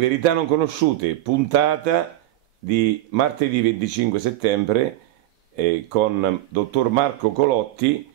Verità non conosciute, puntata di martedì 25 settembre eh, con dottor Marco Colotti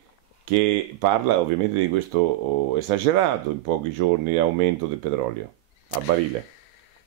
che parla ovviamente di questo oh, esagerato in pochi giorni aumento del petrolio a barile.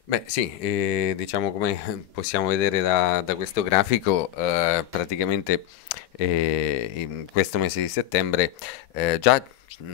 Beh sì, eh, diciamo come possiamo vedere da, da questo grafico, eh, praticamente eh, in questo mese di settembre eh, già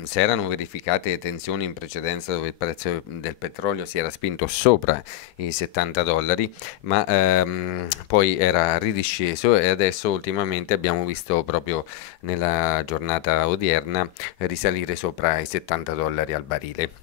si erano verificate tensioni in precedenza dove il prezzo del petrolio si era spinto sopra i 70 dollari, ma ehm, poi era ridisceso e adesso ultimamente abbiamo visto proprio nella giornata odierna risalire sopra i 70 dollari al barile.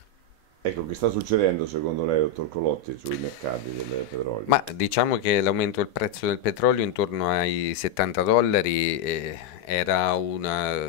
Ecco, che sta succedendo secondo lei, dottor Colotti, sui mercati del petrolio? Ma diciamo che l'aumento del prezzo del petrolio intorno ai 70 dollari eh, era una,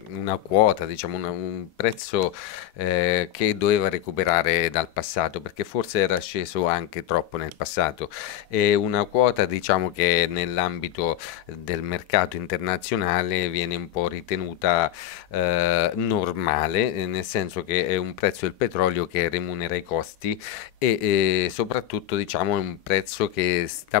una quota, diciamo, una, un prezzo eh, che doveva recuperare dal passato, perché forse era sceso anche troppo nel passato, e una quota diciamo, che nell'ambito del mercato internazionale viene un po' ritenuta eh, normale, eh, nel senso che è un prezzo del petrolio che remunera i costi e, e soprattutto diciamo, è un prezzo che sta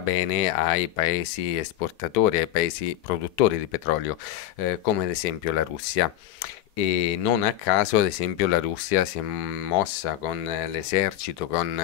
bene ai paesi esportatori, ai paesi produttori di petrolio, eh, come ad esempio la Russia e non a caso ad esempio la Russia si è mossa con eh, l'esercito, con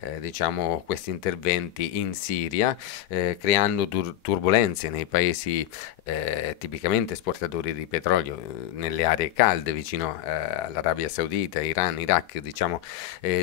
eh, diciamo, questi interventi in Siria, eh, creando tur turbulenze nei paesi eh, tipicamente esportatori di petrolio, eh, nelle aree calde vicino eh, all'Arabia Saudita, Iran, Iraq, diciamo,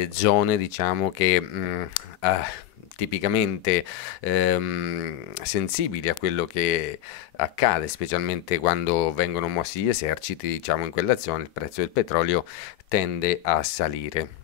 zone diciamo, che mh, mm, ah, tipicamente ehm, sensibili a quello che accade, specialmente quando vengono mossi gli eserciti, diciamo in quella zona il prezzo del petrolio tende a salire.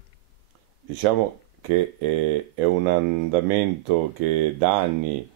Diciamo che è, è un andamento che da anni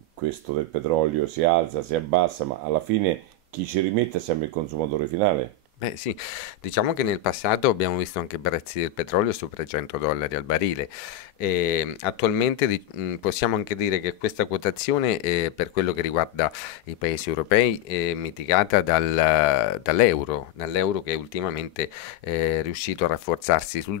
questo del petrolio si alza, si abbassa, ma alla fine chi ci rimette è sempre il consumatore finale. Beh sì, diciamo che nel passato abbiamo visto anche prezzi del petrolio sopra i 100 dollari al barile. E attualmente di, mh, possiamo anche dire che questa quotazione eh, per quello che riguarda i paesi europei è mitigata dal, dall'euro, dall'euro che ultimamente è riuscito a rafforzarsi sul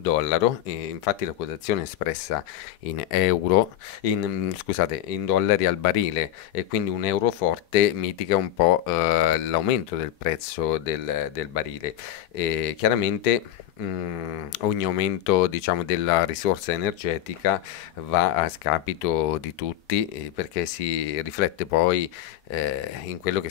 dollaro. E infatti la quotazione è espressa in euro, in, scusate, in dollari al barile e quindi un euro forte mitiga un po' eh, l'aumento del prezzo del, del barile barile. E chiaramente mh, mm, ogni aumento diciamo, della risorsa energetica va a scapito di tutti eh, perché si riflette poi eh, in quello che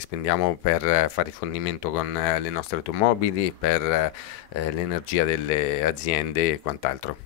spendiamo per fare rifornimento con eh, le nostre automobili, per eh, l'energia delle aziende e quant'altro.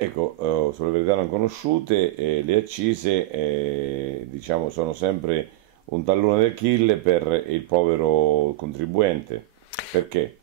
Ecco, uh, sulle verità non conosciute, eh, le accise eh, diciamo, sono sempre un tallone del kill per il povero contribuente. Perché?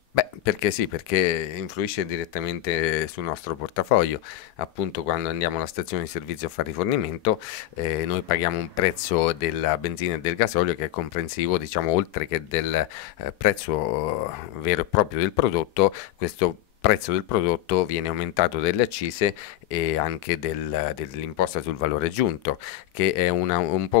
Beh, perché sì, perché influisce direttamente sul nostro portafoglio. Appunto, quando andiamo alla stazione di servizio a fare rifornimento, eh, noi paghiamo un prezzo della benzina e del gasolio che è comprensivo, diciamo, oltre che del eh, prezzo vero e proprio del prodotto, questo prezzo del prodotto viene aumentato delle accise e anche del, dell'imposta sul valore aggiunto, che è una, un po'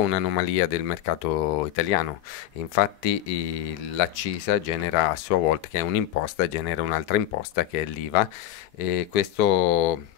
un'anomalia del mercato italiano. Infatti l'accisa genera a sua volta, che è un'imposta, genera un'altra imposta che è l'IVA e questo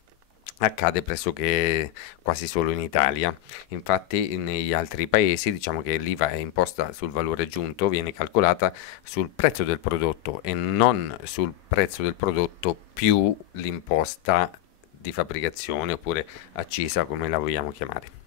accade pressoché quasi solo in Italia. Infatti negli altri paesi diciamo che l'IVA è imposta sul valore aggiunto, viene calcolata sul prezzo del prodotto e non sul prezzo del prodotto più l'imposta di fabbricazione oppure accisa come la vogliamo chiamare.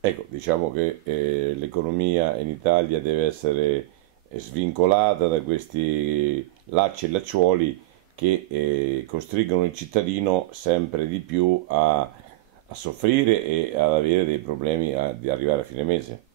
Ecco, diciamo che eh, l'economia in Italia deve essere svincolata da questi lacci e lacciuoli che eh, costringono il cittadino sempre di più a, a soffrire e ad avere dei problemi a, di arrivare a fine mese.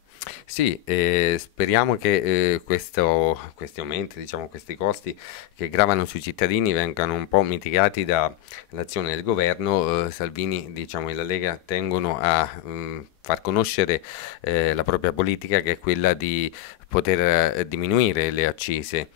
Sì, eh, speriamo che eh, questo, questi aumenti, diciamo, questi costi che gravano sui cittadini vengano un po' mitigati dall'azione del governo. Eh, Salvini diciamo, e la Lega tengono a mh, mm, far conoscere eh, la propria politica che è quella di poter eh, diminuire le accise.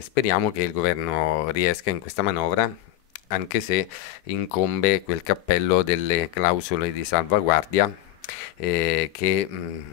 speriamo che il governo riesca in questa manovra anche se incombe quel cappello delle clausole di salvaguardia eh, che mh, mm,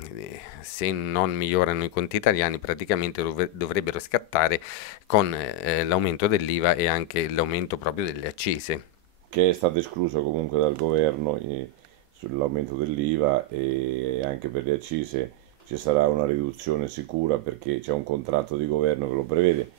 se non migliorano i conti italiani praticamente dov dovrebbero scattare con eh, l'aumento dell'IVA e anche l'aumento proprio delle accise. che è stata esclusa comunque dal governo eh, sull'aumento dell'IVA e anche per le accise ci sarà una riduzione sicura perché c'è un contratto di governo che lo prevede.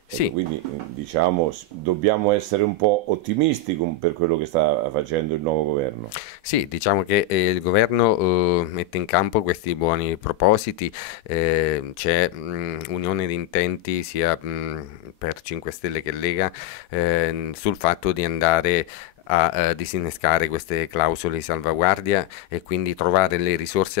Sì. quindi diciamo dobbiamo essere un po' ottimisti per quello che sta facendo il nuovo governo. Sì, diciamo che eh, il governo eh, mette in campo questi buoni propositi, eh, c'è mh, unione di intenti sia mh, per 5 Stelle che Lega ehm, sul fatto di andare a eh, disinnescare queste clausole di salvaguardia e quindi trovare le risorse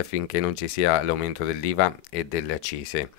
affinché non ci sia l'aumento dell'IVA e delle accise.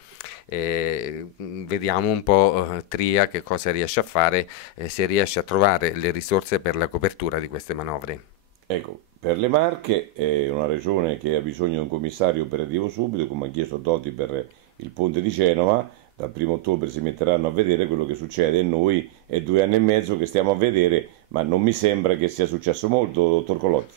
Eh, vediamo un po' eh, Tria che cosa riesce a fare, eh, se riesce a trovare le risorse per la copertura di queste manovre. Ecco, per le Marche è una regione che ha bisogno di un commissario operativo subito, come ha chiesto Totti per il ponte di Genova, dal primo ottobre si metteranno a vedere quello che succede e noi è due anni e mezzo che stiamo a vedere, ma non mi sembra che sia successo molto, dottor Colotti.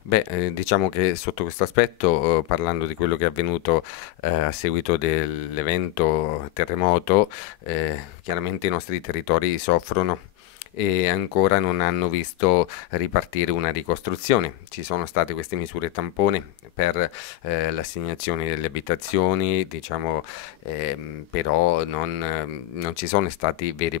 Beh, eh, diciamo che sotto questo aspetto, eh, parlando di quello che è avvenuto eh, a seguito dell'evento terremoto, eh, chiaramente i nostri territori soffrono e ancora non hanno visto ripartire una ricostruzione. Ci sono state queste misure tampone per eh, l'assegnazione delle abitazioni, diciamo, eh, però non, non, ci sono stati veri e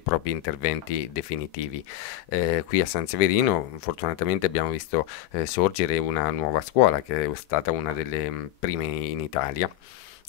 propri interventi definitivi. Eh, qui a San Severino fortunatamente abbiamo visto eh, sorgere una nuova scuola che è stata una delle prime in Italia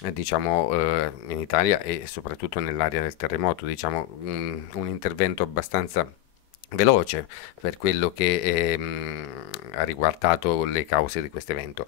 eh, diciamo eh, in Italia e soprattutto nell'area del terremoto, diciamo un, un intervento abbastanza veloce per quello che ehm, ha riguardato le cause di questo evento.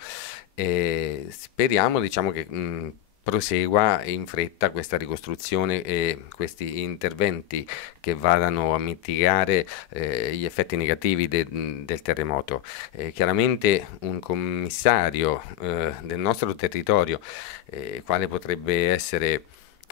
Speriamo diciamo, che mh, prosegua in fretta questa ricostruzione e questi interventi che vadano a mitigare eh, gli effetti negativi de, del terremoto. Eh, chiaramente un commissario eh, del nostro territorio, eh, quale potrebbe essere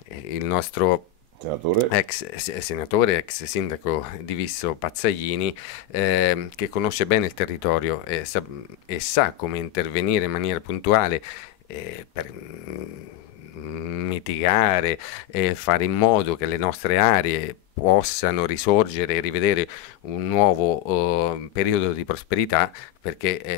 eh, il nostro Senatore. Ex senatore, ex sindaco di Visso Pazzaglini, eh, che conosce bene il territorio e sa, e sa come intervenire in maniera puntuale eh, per mm, mitigare e fare in modo che le nostre aree possano risorgere e rivedere un nuovo uh, periodo di prosperità perché è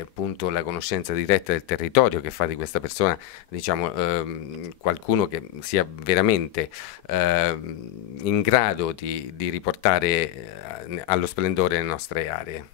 appunto la conoscenza diretta del territorio che fa di questa persona diciamo uh, qualcuno che sia veramente uh, in grado di, di riportare eh, allo splendore le nostre aree.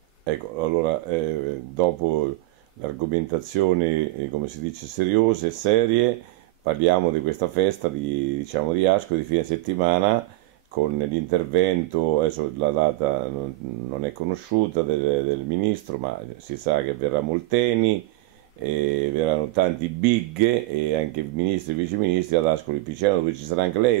Ecco, allora eh, dopo l'argomentazione eh, come si dice seriose e serie parliamo di questa festa di, diciamo, di Asco di fine settimana con l'intervento, adesso la data non, è conosciuta del, del, ministro, ma si sa che verrà Molteni, verranno tanti big e anche ministri e viceministri ad Ascoli Piceno, dove ci sarà anche lei,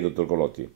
dottor Colotti.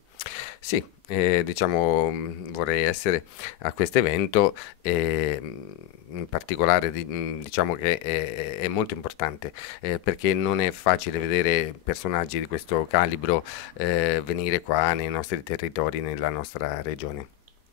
Sì, eh, diciamo vorrei essere a questo evento e in particolare diciamo che è, è molto importante eh, perché non è facile vedere personaggi di questo calibro eh, venire qua nei nostri territori, nella nostra regione.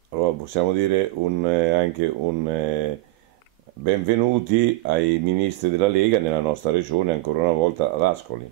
Allora possiamo dire un, eh, anche un eh, benvenuti ai ministri della Lega nella nostra regione ancora una volta ad Ascoli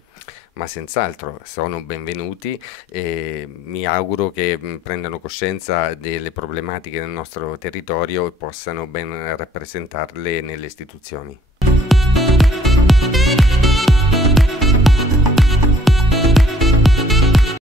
ma senz'altro sono benvenuti e mi auguro che prendano coscienza delle problematiche del nostro territorio e possano ben rappresentarle nelle istituzioni.